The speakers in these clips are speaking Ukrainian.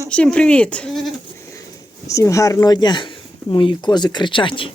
Всім привіт! Всім гарного дня. Мої кози кричать.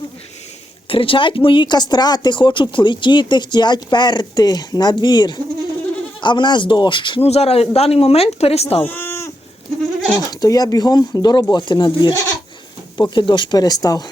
Кричать мої кастрати, хочуть летіти, хотять перти на двір. А в нас дощ. Ну, зараз в даний момент перестав. О, то я бігом до роботи на двір, поки дощ перестав.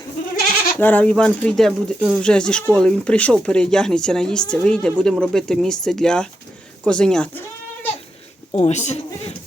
Зараз Іван прийде буде, е, вже зі школи. Він прийшов, переодягнеться, наїсться, вийде, будемо робити місце для козенят. Ось.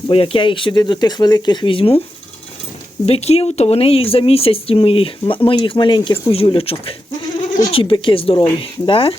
Бо як я їх сюди до тих великих візьму, биків, то вони їх за місяць, ті мої, моїх маленьких кузюлечок. Оті бики здорові. Да?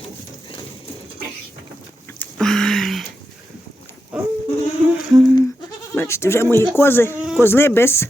Бачите, вже мої кози, козли без,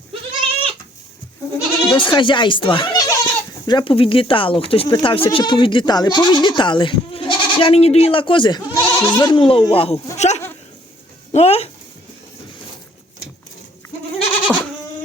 без хазяйства. Вже повідлітало. Хтось питався, чи повідлітали. Повідлітали. Я нині доїла кози, звернула увагу. Що? О?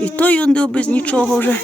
І той он без нічого вже.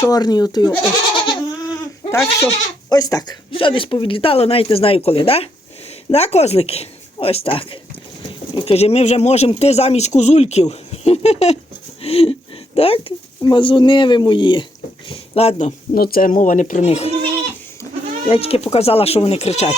Чорний отой. О. Так що ось так. Все десь повідлітало, навіть не знаю коли, да? Да, козлики? Ось так. І каже, ми вже можемо йти замість козульків. Так? Мазуни ви мої. Ладно, ну це мова не про них. Я тільки показала, що вони кричать.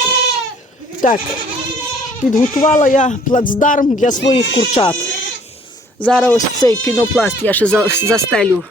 Так, підготувала я плацдарм для своїх курчат. Зараз ось цей пінопласт я ще застелю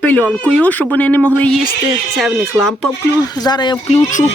пильонкою, щоб вони не могли їсти. Це в них лампа вклю. Зараз я включу.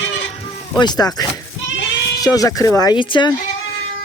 Ось так. Все закривається.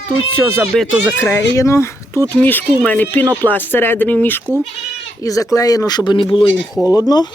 Тут все забито, заклеєно. Тут в мішку в мене пінопласт всередині в мішку. І заклеєно, щоб не було їм холодно.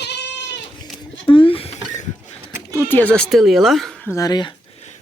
Тут я застелила. Зараз я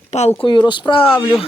палкою розправлю.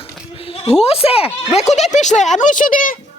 Гуси! Ви куди пішли? А ну сюди!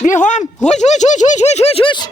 Бігом! Гусь, гусь, гусь, гусь, гусь, гусь, гусь!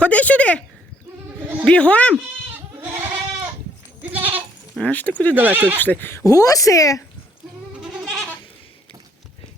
Ходи сюди! Бігом! Аж ти куди далеко пішли? Гуси!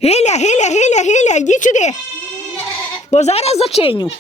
Гиля, Гиля, Гиля, Гиля, йдіть сюди! Бо зараз зачиню.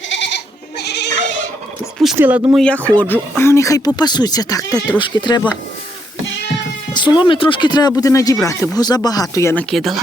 Впустила, думаю, я ходжу. А вони хай попасуться. Так, те трошки треба. Соломи трошки треба буде надібрати, бо забагато я накидала.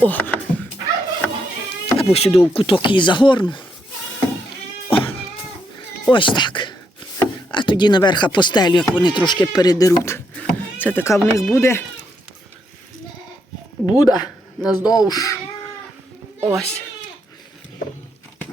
О! Або сюди в куток її загорну. О, ось так. А тоді наверха постелю, як вони трошки передеруть. Це така в них буде. Буда наздовж. Ось.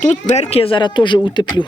Тут верх я зараз теж утеплю.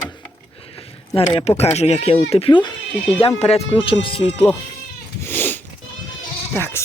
Зараз я покажу, як я утеплю. Тільки йдемо вперед, включимо світло.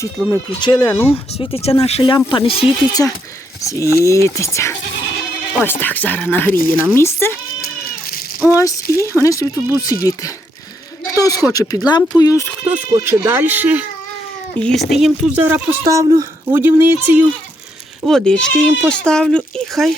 Світло ми включили. А ну, світиться наша лямпа, не світиться. Світиться. Ось так зараз нагріє нам місце. Ось, і вони собі тут будуть сидіти. Хтось хоче під лампою, хтось хоче далі. Їсти їм тут зараз поставлю водівницею. Водички їм поставлю і хай,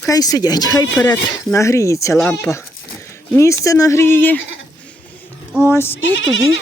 хай сидять, хай перед нагріється лампа. Місце нагріє. Ось, і тоді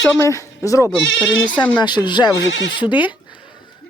що ми зробимо? Перенесемо наших жевжиків сюди,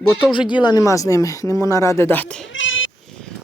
бо то вже діла нема з ними, не можна ради дати.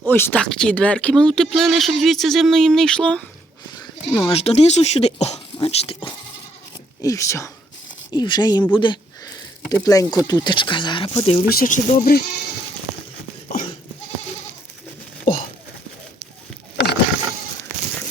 Ось так ті дверки ми утеплили, щоб звідси зимно їм не йшло. Ну, аж донизу сюди. О, бачите, о. І все. І вже їм буде тепленько тутечка. Зараз подивлюся, чи добре. О. О.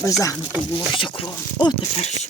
О. Загнуто було все кругом. О, тепер все.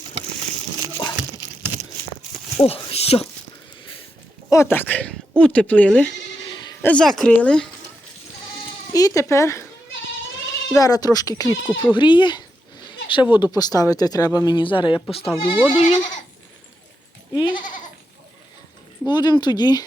О, все. Отак. Утеплили, закрили. І тепер зараз трошки клітку прогріє. Ще воду поставити треба мені. Зараз я поставлю воду їм. І будемо тоді.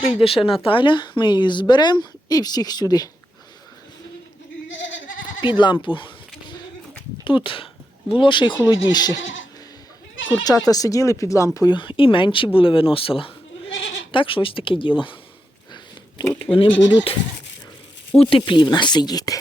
Прийде ще Наталя, ми їх зберемо і всіх сюди. Під лампу. Тут було ще й холодніше. Курчата сиділи під лампою і менші були виносила. Так що ось таке діло. Тут вони будуть у теплі в нас сидіти.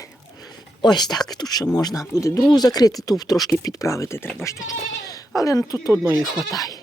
Ось так. Тут ще можна буде другу закрити, тут трошки підправити треба штучку. Але тут одної вистачає.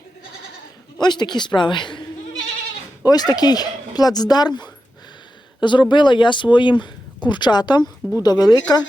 Ось такі справи. Ось такий плацдарм зробила я своїм курчатам. Буда велика.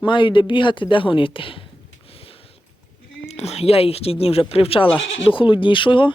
Маю де бігати, де гонити. Я їх ті дні вже привчала до холоднішого.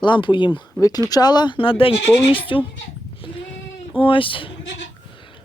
Лампу їм виключала на день повністю. Ось.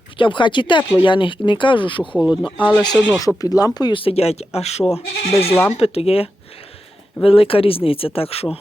Хоча в хаті тепло, я не, не кажу, що холодно, але все одно, що під лампою сидять, а що без лампи, то є велика різниця. Так що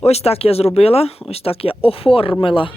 ось так я зробила, ось так я оформила.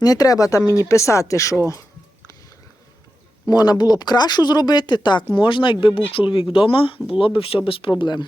Не треба там мені писати, що можна було б крашу зробити. Так, можна, якби був чоловік вдома, було б все без проблем.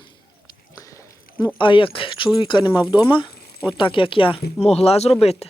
Ну, а як чоловіка нема вдома, от як я могла зробити,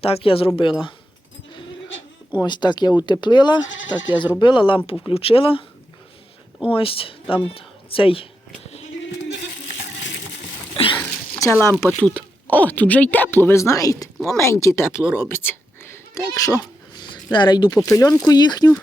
так я зробила. Ось так я утеплила, так я зробила, лампу включила. Ось там цей. Ця лампа тут. О, тут вже й тепло, ви знаєте. В моменті тепло робиться. Так що зараз йду по пильонку їхню,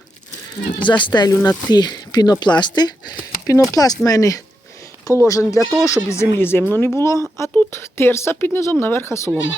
застелю на ті пінопласти. Пінопласт в мене положений для того, щоб із землі зимно не було, а тут тирса під низом, наверха солома.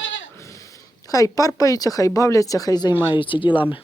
Хай парпаються, хай бавляться, хай займаються ділами.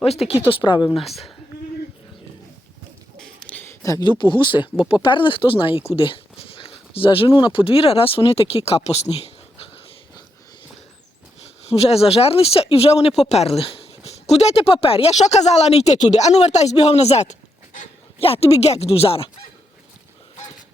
Ось такі то справи в нас. Так, йду по гуси, бо поперли хто знає куди. Зажену на подвір'я, раз вони такі капосні. Вже зажерлися і вже вони поперли. Куди ти попер? Я що казала не йти туди? Ану вертай бігом назад. Я тобі гекну зараз.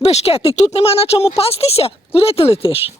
Бешкетик, тут нема на чому пастися? Куди ти летиш?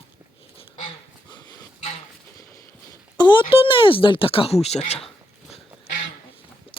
Ото нездаль така гусяча.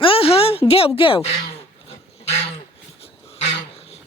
Ага, гев, гев.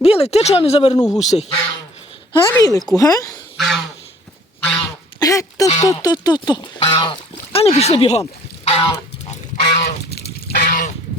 Білий, ти чого не завернув гусей? Га, білику, га? Е, то, то, то, то, то. А не пішли бігом.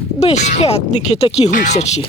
Безхатники такі гусячі.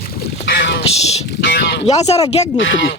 Кш. Я зараз гегну тобі.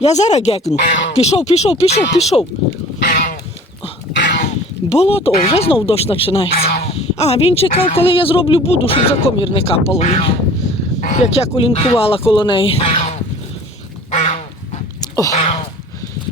Я зараз гегну. Пішов, пішов, пішов, пішов. Болото, о, вже знов дощ починається. А, він чекав, коли я зроблю буду, щоб за комір не капало мені. Як я колінкувала коло неї. О,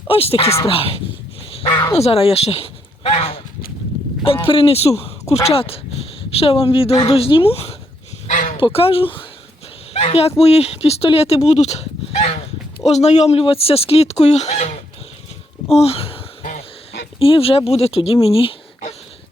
ось такі справи. Ну, зараз я ще як перенесу курчат, ще вам відео дозніму, покажу, як мої пістолети будуть ознайомлюватися з кліткою. О, і вже буде тоді мені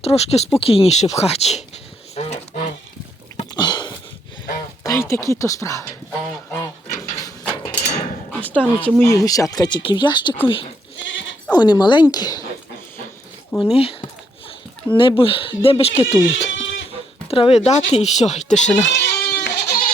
трошки спокійніше в хаті. Та й такі то справи. Остануться мої гусятка тільки в ящикові. Вони маленькі, вони не, не бешкетують. Трави дати і все, і тишина.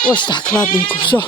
Ось так, ладненько, все.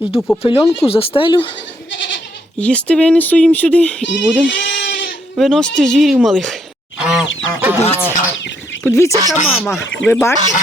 Йду по пильонку, застелю, їсти винесу їм сюди і будемо виносити звірів малих. Подивіться. Подивіться, яка мама. Ви бачите?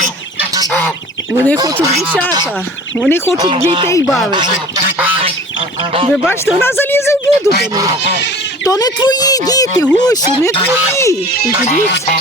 Вони хочуть гусята, вони хочуть дітей бавити. Ви бачите, вона залізе в буду. То не твої діти, гусю, не твої. Ви подивіться,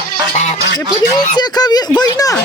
ви подивіться, яка війна.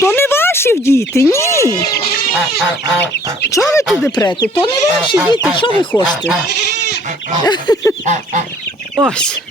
То не ваші діти, ні. Чого ви туди прете? То не ваші діти, що ви хочете? Ось.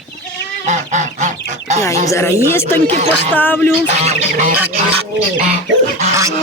Я їм зараз їстоньки поставлю.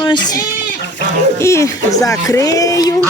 Ось. І закрию.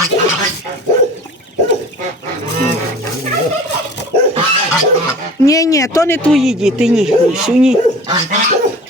Ні, ні, то не твої діти, ні, Гусю, ні.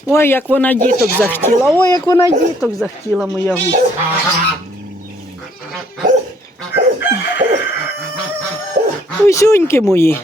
Ой, як вона діток захотіла, ой, як вона діток захотіла, моя гуся. Гусюньки мої.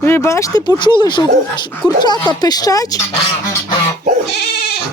Ви бачите, почули, що курчата пищать.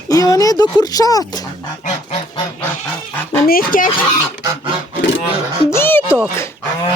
І вони до курчат. Вони хочуть діток.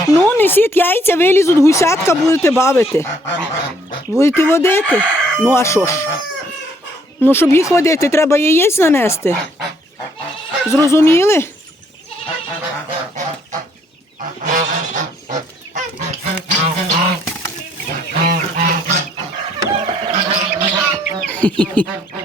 Ну, несіть яйця, вилізуть гусятка, будете бавити. Будете водити. Ну, а що ж? Ну, щоб їх водити, треба яєць нанести. Зрозуміли?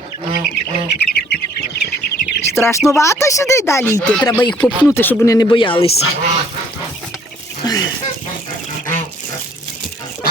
Страшнувато сюди далі йти. Треба їх попнути, щоб вони не боялися.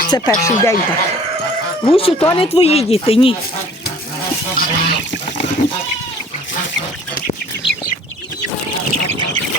Це перший день так. Гусю, то не твої діти, ні.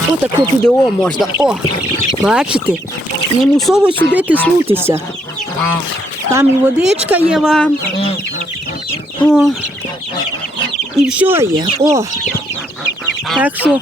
Отако туди о можна. О, бачите? Не мусово сюди тиснутися. Там і водичка є вам, О. І все є. О. Так що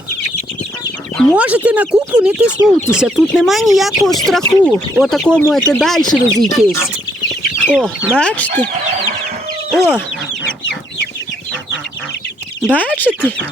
можете на купу не тиснутися. Тут нема ніякого страху. Отако можете далі розійтись. О, бачите? О. Бачите?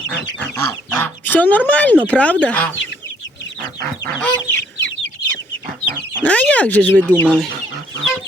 Все нормально, правда? А як же ж ви думали?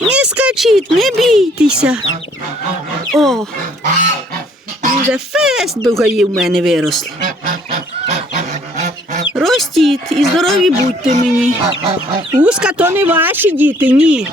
Не скачіть, не бійтеся. О, вже фест бугаї в мене виросли. Ростіть і здорові будьте мені. Гуска то не ваші діти, ні.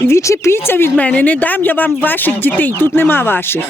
Відчепіться від мене, не дам я вам ваших дітей, тут нема ваших.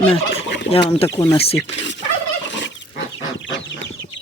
На, я вам таку насиплю.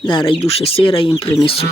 Зараз йду ще сира їм принесу.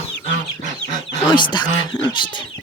Ось так, бачите.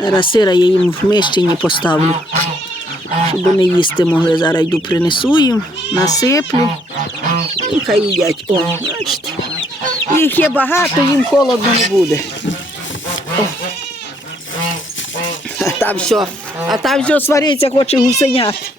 Зараз сира я їм в мищині поставлю, щоб вони їсти могли. Зараз йду принесу їм, насиплю і хай їдять. О, бачите. Їх є багато, їм холодно не буде. О. А там все, а там все свариться, хоче гусенят.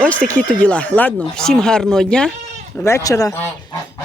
Ось такі то діла. Ладно, всім гарного дня, вечора,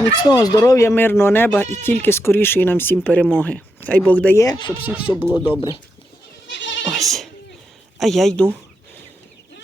міцного здоров'я, мирного неба і тільки скорішої нам всім перемоги. Хай Бог дає, щоб всім все було добре. Ось. А я йду.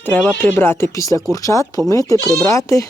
Треба прибрати після курчат, помити, прибрати.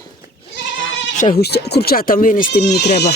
Ще густя... курчатам винести мені треба.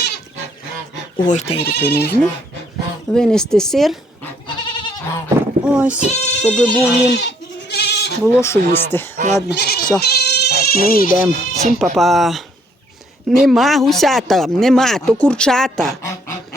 Ой, та й руки. Винести сир. Ось, щоб був їм було що їсти. Ладно, все, ми йдемо. Всім папа. Нема гусята, нема, то курчата.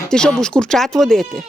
Ти що будеш курчат водити?